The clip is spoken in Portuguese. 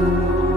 Música